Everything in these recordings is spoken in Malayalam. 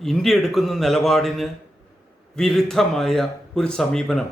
ഇന്ത്യ എടുക്കുന്ന നിലപാടിന് വിരുദ്ധമായ ഒരു സമീപനം.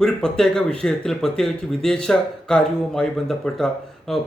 ഒരു പ്രത്യേക വിഷയത്തിൽ പ്രത്യേകിച്ച് വിദേശ കാര്യവുമായി ബന്ധപ്പെട്ട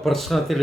പ്രശ്നത്തിൽ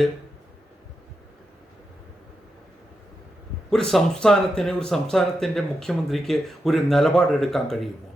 ഒരു സംസ്ഥാനത്തിന് ഒരു സംസ്ഥാനത്തിന്റെ മുഖ്യമന്ത്രിക്ക് ഒരു നിലപാടെടുക്കാൻ കഴിയുമോ?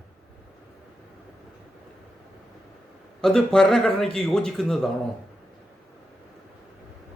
അത് ഭരണഘടനയ്ക്ക് യോജിക്കുന്നതാണോ?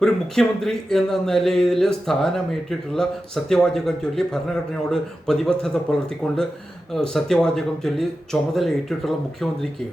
ഒരു മുഖ്യമന്ത്രി എന്ന നിലയിൽ സ്ഥാനമേറ്റിട്ടുള്ള സത്യവാചകം ചൊല്ലി ഭരണഘടനയോട് പ്രതിബദ്ധത പുലർത്തിക്കൊണ്ട് സത്യവാചകം ചൊല്ലി ചുമതല ഏറ്റിട്ടുള്ള മുഖ്യമന്ത്രിക്ക്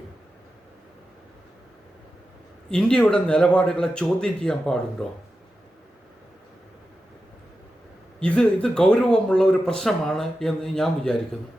ഇന്ത്യയുടെ നിലപാടുകളെ ചോദ്യം ചെയ്യാൻ പാടുണ്ടോ? ഇത് ഇത് ഗൗരവമുള്ള ഒരു പ്രശ്നമാണ് എന്ന് ഞാൻ വിചാരിക്കുന്നു.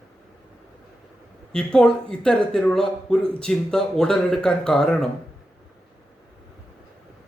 ഇപ്പോൾ ഇത്തരത്തിലുള്ള ഒരു ചിന്ത ഉടലെടുക്കാൻ കാരണം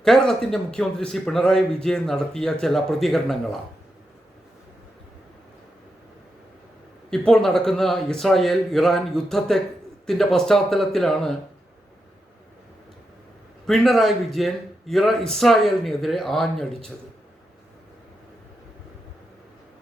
കേരളത്തിന്റെ മുഖ്യമന്ത്രി ശ്രീ പിണറായി വിജയൻ നടത്തിയ ചില പ്രതികരണങ്ങളാണ്. ഇപ്പോൾ നടക്കുന്ന ഇസ്രായേൽ ഇറാൻ യുദ്ധത്തെ പശ്ചാത്തലത്തിലാണ് പിണറായി വിജയൻ ഇറ ഇസ്രായേലിനെതിരെ ആഞ്ഞടിച്ചത്.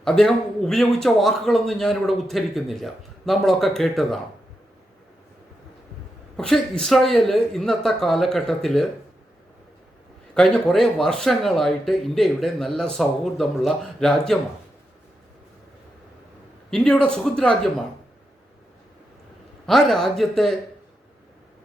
അദ്ദേഹം ഉപയോഗിച്ച വാക്കുകളൊന്നും ഞാനിവിടെ ഉദ്ധരിക്കുന്നില്ല. നമ്മളൊക്കെ കേട്ടതാണ്. പക്ഷേ ഇസ്രായേൽ ഇന്നത്തെ കാലഘട്ടത്തിൽ കഴിഞ്ഞ കുറേ വർഷങ്ങളായിട്ട് ഇന്ത്യയുടെ നല്ല സൗഹൃദമുള്ള രാജ്യമാണ്. ഇന്ത്യയുടെ സുഹൃദ് രാജ്യമാണ് ആ രാജ്യത്തെ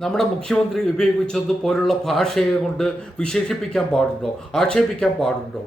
നമ്മുടെ മുഖ്യമന്ത്രി ഉപയോഗിച്ചത് പോലുള്ള ഭാഷയെ കൊണ്ട് വിശേഷിപ്പിക്കാൻ പാടുണ്ടോ? ആക്ഷേപിക്കാൻ പാടുണ്ടോ?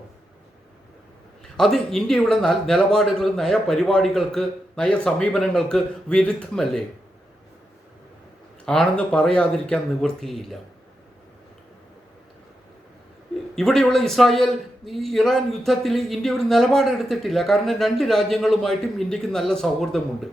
അത് ഇന്ത്യയുടെ നിലപാടുകൾ നയപരിപാടികൾക്ക് നയസമീപനങ്ങൾക്ക് വിരുദ്ധമല്ലേ? ആണെന്ന് പറയാതിരിക്കാൻ നിവൃത്തിയില്ല. ഇവിടെയുള്ള ഇസ്രായേൽ ഇറാൻ യുദ്ധത്തിൽ ഇന്ത്യ ഒരു നിലപാടെടുത്തിട്ടില്ല കാരണം രണ്ട് രാജ്യങ്ങളുമായിട്ടും ഇന്ത്യയ്ക്ക് നല്ല സൗഹൃദമുണ്ട്.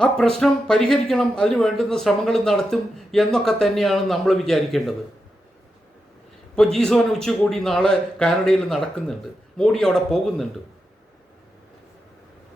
ആ പ്രശ്നം പരിഹരിക്കണം അതിന് വേണ്ടുന്ന ശ്രമങ്ങൾ നടത്തും എന്നൊക്കെ തന്നെയാണ് നമ്മൾ വിചാരിക്കേണ്ടത്. ഇപ്പോൾ ജി സെവൻ ഉച്ചകോടി നാളെ കാനഡയിൽ നടക്കുന്നുണ്ട്. മോഡി അവിടെ പോകുന്നുണ്ട്.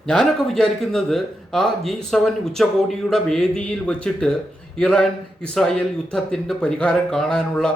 ഞാനൊക്കെ വിചാരിക്കുന്നത് ആ ജി സെവൻ ഉച്ചകോടിയുടെ വേദിയിൽ വച്ചിട്ട് ഇറാൻ ഇസ്രായേൽ യുദ്ധത്തിന്റെ പരിഹാരം കാണാനുള്ള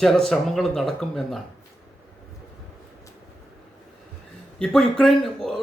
ചില ശ്രമങ്ങൾ നടക്കും എന്നാണ്. ഇപ്പോൾ യുക്രൈൻ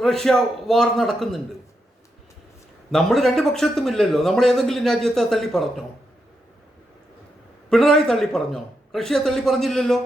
റഷ്യ വാർ നടക്കുന്നുണ്ട്. നമ്മൾ രണ്ട് പക്ഷത്തുമില്ലല്ലോ. നമ്മൾ ഏതെങ്കിലും രാജ്യത്തെ തള്ളി പറഞ്ഞോ? പിണറായി തള്ളി പറഞ്ഞോ? റഷ്യ തള്ളി പറഞ്ഞില്ലല്ലോ.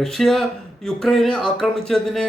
റഷ്യ യുക്രൈനെ ആക്രമിച്ചതിനെ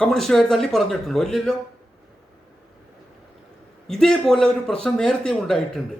കമ്മ്യൂണിസ്റ്റുകാർ തള്ളി പറഞ്ഞിട്ടുണ്ടോ? ഇല്ലല്ലോ. ഇതേപോലെ ഒരു പ്രശ്നം നേരത്തെ ഉണ്ടായിട്ടുണ്ട്.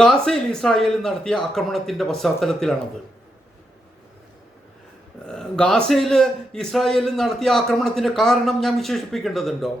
ഗാസയിൽ ഇസ്രായേലിൽ നടത്തിയ ആക്രമണത്തിന്റെ പശ്ചാത്തലത്തിലാണത്. ഗാസയിൽ ഇസ്രായേലിൽ നടത്തിയ ആക്രമണത്തിന്റെ കാരണം ഞാൻ വിശേഷിപ്പിക്കേണ്ടതുണ്ടോ?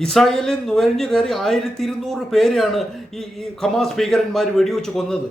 ഇസ്രായേലിൽ നുഴഞ്ഞു കയറി ആയിരത്തി ഇരുന്നൂറ് പേരെയാണ് ഈ ഈ ഹമാസ് ഭീകരന്മാർ വെടിവെച്ച് കൊന്നത്.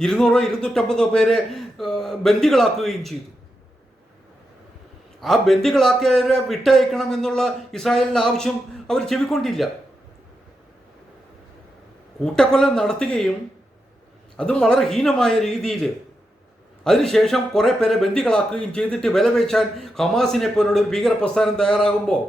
ഇരുന്നൂറോ ഇരുന്നൂറ്റമ്പതോ പേരെ ബന്ദികളാക്കുകയും ചെയ്തു. ആ ബന്ദികളാക്കിയവരെ വിട്ടയക്കണം എന്നുള്ള ഇസ്രായേലിന്റെ ആവശ്യം അവർ ചെവിക്കൊണ്ടില്ല. കൂട്ടക്കൊല നടത്തുകയും അതും വളരെ ഹീനമായ രീതിയിൽ അതിനുശേഷം കുറേ പേരെ ബന്ദികളാക്കുകയും ചെയ്തിട്ട് വില വെച്ചാൻ ഹമാസിനെ പോലുള്ള ഒരു ഭീകര പ്രസ്ഥാനം തയ്യാറാകുമ്പോൾ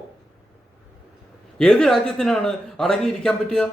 ഏത് രാജ്യത്തിനാണ് അടങ്ങിയിരിക്കാൻ പറ്റുക?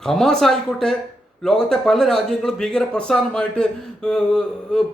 ഹമാസ് ആയിക്കോട്ടെ ലോകത്തെ പല രാജ്യങ്ങളും ഭീകര പ്രസ്ഥാനമായിട്ട്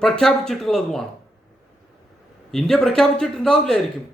പ്രഖ്യാപിച്ചിട്ടുള്ളതുമാണ്. ഇന്ത്യ പ്രഖ്യാപിച്ചിട്ടുണ്ടാവില്ലായിരിക്കും.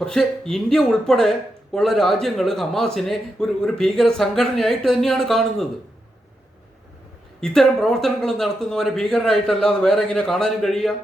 പക്ഷേ ഇന്ത്യ ഉൾപ്പെടെ ഉള്ള രാജ്യങ്ങൾ ഹമാസിനെ ഒരു ഒരു ഭീകര സംഘടനയായിട്ട് തന്നെയാണ് കാണുന്നത്. ഇത്തരം പ്രവർത്തനങ്ങൾ നടത്തുന്നവരെ ഭീകരരായിട്ടല്ലാതെ വേറെ എങ്ങനെ കാണാനും കഴിയുക?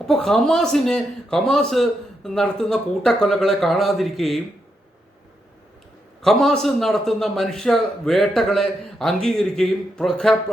അപ്പോൾ ഹമാസിനെ ഹമാസ് നടത്തുന്ന കൂട്ടക്കൊലകളെ കാണാതിരിക്കുകയും ഹമാസ് നടത്തുന്ന മനുഷ്യ വേട്ടകളെ അംഗീകരിക്കുകയും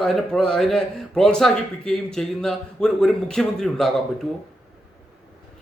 അതിനെ അതിനെ പ്രോത്സാഹിപ്പിക്കുകയും ചെയ്യുന്ന ഒരു ഒരു മുഖ്യമന്ത്രി ഉണ്ടാകാൻ പറ്റുമോ?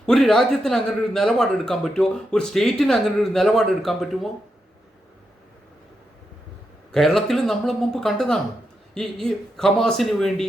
ഒരു രാജ്യത്തിന് അങ്ങനെ ഒരു നിലപാടെടുക്കാൻ പറ്റുമോ? ഒരു സ്റ്റേറ്റിന് അങ്ങനെ ഒരു നിലപാടെടുക്കാൻ പറ്റുമോ? കേരളത്തിൽ നമ്മൾ മുമ്പ് കണ്ടതാണ്. ഈ ഈ ഹമാസിന് വേണ്ടി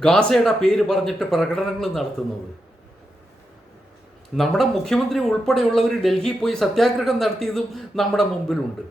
ഗാസയുടെ പേര് പറഞ്ഞിട്ട് പ്രകടനങ്ങൾ നടത്തുന്നത്. നമ്മുടെ മുഖ്യമന്ത്രി ഉൾപ്പെടെയുള്ളവർ ഡൽഹി പോയി സത്യാഗ്രഹം നടത്തിയതും നമ്മുടെ മുമ്പിലുണ്ട്.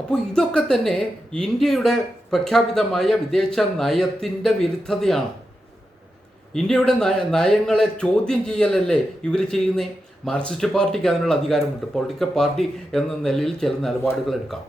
അപ്പോൾ ഇതൊക്കെ തന്നെ ഇന്ത്യയുടെ പ്രഖ്യാപിതമായ വിദേശ നയത്തിന്റെ വിരുദ്ധതയാണ്. ഇന്ത്യയുടെ നയ നയങ്ങളെ ചോദ്യം ചെയ്യലല്ലേ ഇവർ ചെയ്യുന്നേ? മാർക്സിസ്റ്റ് പാർട്ടിക്ക് അതിനുള്ള അധികാരമുണ്ട്. പൊളിറ്റിക്കൽ പാർട്ടി എന്ന നിലയിൽ ചില നിലപാടുകൾ എടുക്കാം.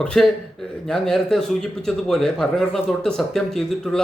പക്ഷേ ഞാൻ നേരത്തെ സൂചിപ്പിച്ചതുപോലെ ഭരണഘടന തൊട്ട് സത്യം ചെയ്തിട്ടുള്ള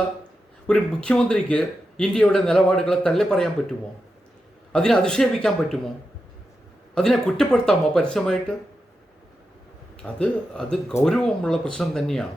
ഒരു മുഖ്യമന്ത്രിക്ക് ഇന്ത്യയുടെ നിലപാടുകളെ തള്ളിപ്പറയാൻ പറ്റുമോ? അതിനെ അധിക്ഷേപിക്കാൻ പറ്റുമോ? അതിനെ കുറ്റപ്പെടുത്താമോ പരസ്യമായിട്ട്? അത് അത് ഗൗരവമുള്ള പ്രശ്നം തന്നെയാണ്.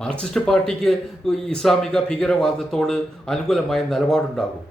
മാർക്സിസ്റ്റ് പാർട്ടിക്ക് ഇസ്ലാമിക ഭീകരവാദത്തോട് അനുകൂലമായ നിലപാടുണ്ടാകും.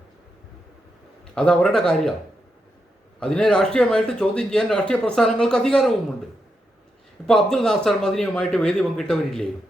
അത് അവരുടെ കാര്യമാണ്. അതിനെ രാഷ്ട്രീയമായിട്ട് ചോദ്യം ചെയ്യാൻ രാഷ്ട്രീയ പ്രസ്ഥാനങ്ങൾക്ക് അധികാരവുമുണ്ട്. ഇപ്പോൾ അബ്ദുൽ നാസർ മദിനിയുമായിട്ട് വേദി പങ്കിട്ടവരില്ലേ?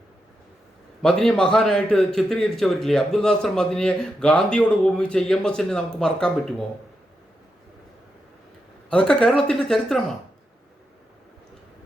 മദിനിയെ മഹാനായിട്ട് ചിത്രീകരിച്ചവരില്ലേ? അബ്ദുൽ നാസർ മദിനിയെ ഗാന്ധിയോട് ഉപമിച്ച ഇ എം എസിനെ നമുക്ക് മറക്കാൻ പറ്റുമോ? അതൊക്കെ കേരളത്തിന്റെ ചരിത്രമാണ്.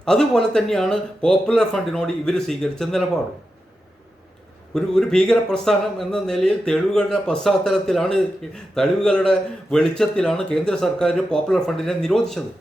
അതുപോലെ തന്നെയാണ് പോപ്പുലർ ഫ്രണ്ടിനോട് ഇവർ സ്വീകരിച്ച നിലപാട്. ഒരു ഒരു ഭീകര പ്രസ്ഥാനം എന്ന നിലയിൽ തെളിവുകളുടെ പശ്ചാത്തലത്തിലാണ് തെളിവുകളുടെ വെളിച്ചത്തിലാണ് കേന്ദ്ര സർക്കാർ പോപ്പുലർ ഫണ്ടിനെ നിരോധിച്ചത്.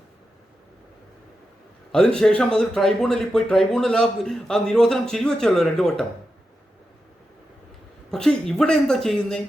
അതിനുശേഷം അത് ട്രൈബ്യൂണലിൽ പോയി ട്രൈബ്യൂണൽ ആ നിരോധനം ചിരിവെച്ചല്ലോ രണ്ടു വട്ടം. പക്ഷേ ഇവിടെ എന്താ ചെയ്യുന്നേ?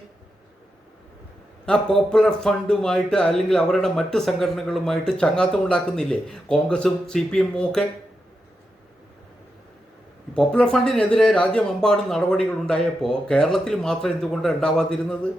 ആ പോപ്പുലർ ഫണ്ടുമായിട്ട് അല്ലെങ്കിൽ അവരുടെ മറ്റ് സംഘടനകളുമായിട്ട് ചങ്ങാത്തം ഉണ്ടാക്കുന്നില്ലേ? കോൺഗ്രസും സി പി എമ്മും ഒക്കെ. പോപ്പുലർ ഫണ്ടിനെതിരെ രാജ്യമെമ്പാടും നടപടികൾ ഉണ്ടായപ്പോൾ കേരളത്തിൽ മാത്രം എന്തുകൊണ്ട് ഉണ്ടാവാതിരുന്നത്?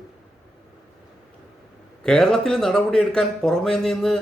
കേരളത്തിൽ നടപടിയെടുക്കാൻ പുറമേ നിന്ന്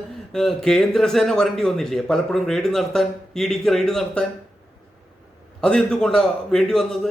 കേന്ദ്രസേന വരേണ്ടി വന്നില്ലേ? പലപ്പോഴും റെയ്ഡ് നടത്താൻ ഇ ഡിക്ക് റെയ്ഡ് നടത്താൻ. അത് എന്തുകൊണ്ടാണ് വേണ്ടി വന്നത്?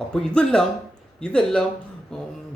അപ്പോൾ ഇതെല്ലാം ഇതെല്ലാം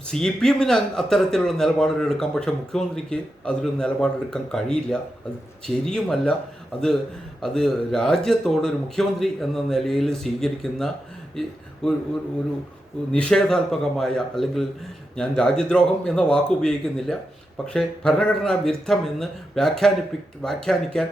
സി പി എമ്മിന് അത്തരത്തിലുള്ള നിലപാടുകൾ എടുക്കാം. പക്ഷേ മുഖ്യമന്ത്രിക്ക് അതിലൊരു നിലപാടെടുക്കാൻ കഴിയില്ല. അത് ശരിയുമല്ല. അത് അത് രാജ്യത്തോടൊരു മുഖ്യമന്ത്രി എന്ന നിലയിൽ സ്വീകരിക്കുന്ന ഒരു ഒരു- നിഷേധാത്മകമായ അല്ലെങ്കിൽ ഞാൻ രാജ്യദ്രോഹം എന്ന വാക്ക് ഉപയോഗിക്കുന്നില്ല. പക്ഷേ ഭരണഘടനാ വിരുദ്ധം എന്ന് വ്യാഖ്യാനിപ്പി വ്യാഖ്യാനിക്കാൻ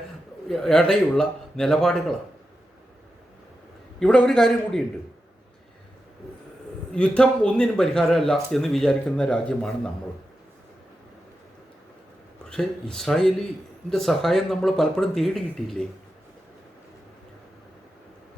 ഇടയുള്ള നിലപാടുകളാണ്. ഇവിടെ ഒരു കാര്യം കൂടിയുണ്ട്. യുദ്ധം ഒന്നിനും പരിഹാരമല്ല എന്ന് വിചാരിക്കുന്ന രാജ്യമാണ് നമ്മൾ. പക്ഷേ ഇസ്രായേലിന്റെ സഹായം നമ്മൾ പലപ്പോഴും തേടി കിട്ടിയില്ലേ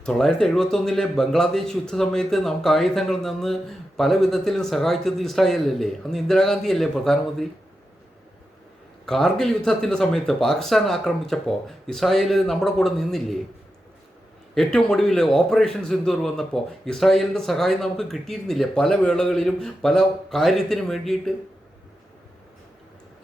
തൊള്ളായിരത്തി എഴുപത്തൊന്നിലെ ബംഗ്ലാദേശ് യുദ്ധ സമയത്ത് നമുക്ക് ആയുധങ്ങൾ നിന്ന് പല വിധത്തിലും സഹായിച്ചത് ഇസ്രായേലല്ലേ? അന്ന് ഇന്ദിരാഗാന്ധി അല്ലേ പ്രധാനമന്ത്രി? കാർഗിൽ യുദ്ധത്തിന്റെ സമയത്ത് പാകിസ്ഥാൻ ആക്രമിച്ചപ്പോൾ ഇസ്രായേൽ നമ്മുടെ കൂടെ നിന്നില്ലേ? ഏറ്റവും ഒടുവിൽ ഓപ്പറേഷൻ സിന്ദൂർ വന്നപ്പോൾ ഇസ്രായേലിന്റെ സഹായം നമുക്ക് കിട്ടിയിരുന്നില്ല? പല വേളകളിലും പല കാര്യത്തിനും വേണ്ടിയിട്ട്?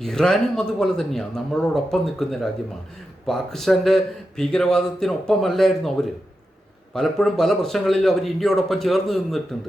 ഇറാനും അതുപോലെ തന്നെയാണ് നമ്മളോടൊപ്പം നിൽക്കുന്ന രാജ്യമാണ്. പാകിസ്ഥാന്റെ ഭീകരവാദത്തിനൊപ്പമല്ലായിരുന്നു അവർ പലപ്പോഴും പല പ്രശ്നങ്ങളിലും അവർ ഇന്ത്യയോടൊപ്പം ചേർന്ന് നിന്നിട്ടുണ്ട്.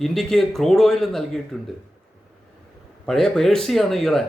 ഇന്ത്യയ്ക്ക് ക്രൂഡ് ഓയിൽ നൽകിയിട്ടുണ്ട്. പഴയ പേഴ്സിയാണ് ഇറാൻ.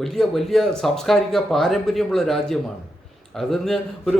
വലിയ വലിയ സാംസ്കാരിക പാരമ്പര്യമുള്ള രാജ്യമാണ്. അതിന്ന് ഒരു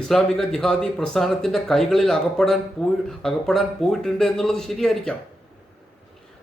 ഇസ്ലാമിക ജിഹാദി പ്രസ്ഥാനത്തിന്റെ കൈകളിൽ അകപ്പെടാൻ പോയി അകപ്പെടാൻ പോയിട്ടുണ്ട് എന്നുള്ളത് ശരിയായിരിക്കാം.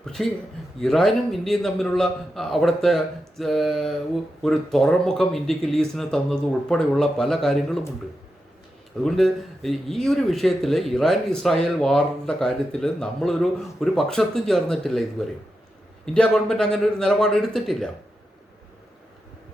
പക്ഷേ ഇറാനും ഇന്ത്യയും തമ്മിലുള്ള അവിടുത്തെ ഒരു തുറമുഖം ഇന്ത്യയ്ക്ക് ലീസിന് തന്നത് ഉൾപ്പെടെയുള്ള പല കാര്യങ്ങളുമുണ്ട് അതുകൊണ്ട് ഈ ഒരു വിഷയത്തിൽ ഇറാൻ ഇസ്രായേൽ വാറിന്റെ കാര്യത്തിൽ നമ്മളൊരു ഒരു പക്ഷത്തും ചേർന്നിട്ടില്ല ഇതുവരെ. ഇന്ത്യ ഗവൺമെന്റ് അങ്ങനെ ഒരു നിലപാട് എടുത്തിട്ടില്ല.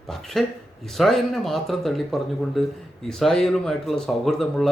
പക്ഷേ ഇസ്രായേലിനെ മാത്രം തള്ളിപ്പറഞ്ഞുകൊണ്ട് ഇസ്രായേലുമായിട്ടുള്ള സൗഹൃദമുള്ള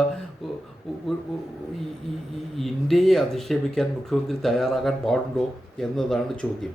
ഇന്ത്യയെ അധിക്ഷേപിക്കാൻ മുഖ്യമന്ത്രി തയ്യാറാകാൻ പാടുണ്ടോ എന്നതാണ് ചോദ്യം.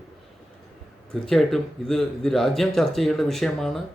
തീർച്ചയായിട്ടും ഇത് ഇത് രാജ്യം ചർച്ച ചെയ്യേണ്ട വിഷയമാണ്.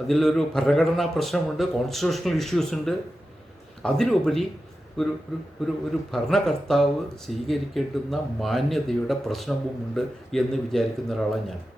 അതിലൊരു ഭരണഘടനാ പ്രശ്നമുണ്ട് കോൺസ്റ്റിറ്റ്യൂഷണൽ ഇഷ്യൂസ് ഉണ്ട്. അതിലുപരി ഒരു ഒരു ഒരു ഭരണകർത്താവ് സ്വീകരിക്കേണ്ടുന്ന മാന്യതയുടെ പ്രശ്നവുമുണ്ട് എന്ന് വിചാരിക്കുന്ന ഒരാളാണ് ഞാൻ.